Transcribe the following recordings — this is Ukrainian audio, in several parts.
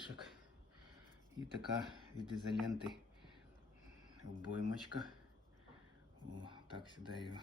горішок. І така від ізоленти обоймочка. О, так сюди його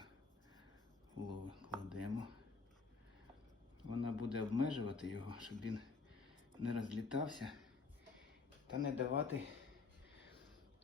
лови кладемо. Вона буде обмежувати його, щоб він не розлітався та не давати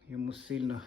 йому сильно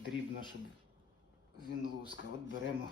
дрібно, щоб він лускав. От беремо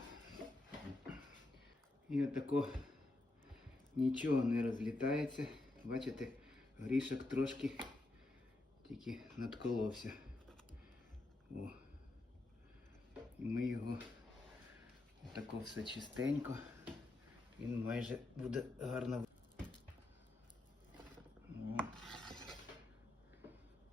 і отако нічого не розлітається. Бачите, горішок трошки тільки надколовся. О. І ми його отако все чистенько. Він майже буде гарно. О.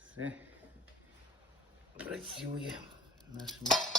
Все працює наш мис-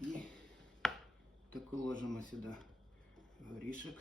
І таку ложимо сюди горішок.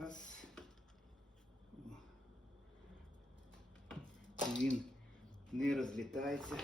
Раз. Він не розлітається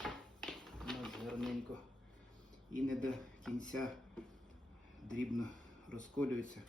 у нас гарненько і не до кінця дрібно розколюється.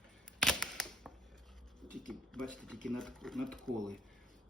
Тільки, бачите, тільки над, надколи.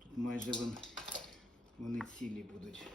Тут майже вон, вони цілі будуть.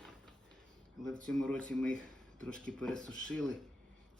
Але в цьому році ми їх трошки пересушили,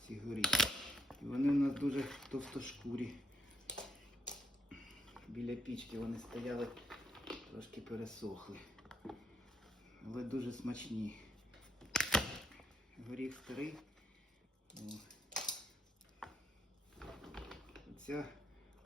ці горіхи. І вони у нас дуже товстошкурі. Біля пічки вони стояли, трошки пересохли. Але дуже смачні. Горіх старий. О. Ця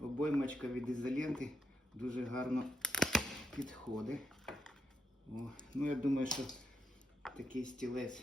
обоймочка від ізоленти дуже гарно підходить. О. Ну, я думаю, що такий стілець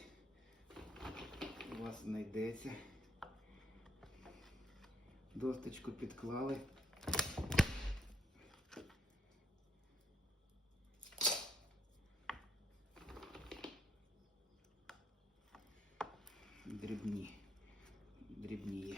вас знайдеться. Досточку підклали. Дрібні. Дрібніє.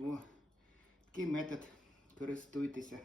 О, такий метод. Користуйтеся.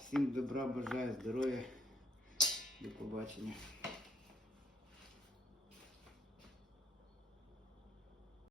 Всім добра, бажаю здоров'я. До побачення.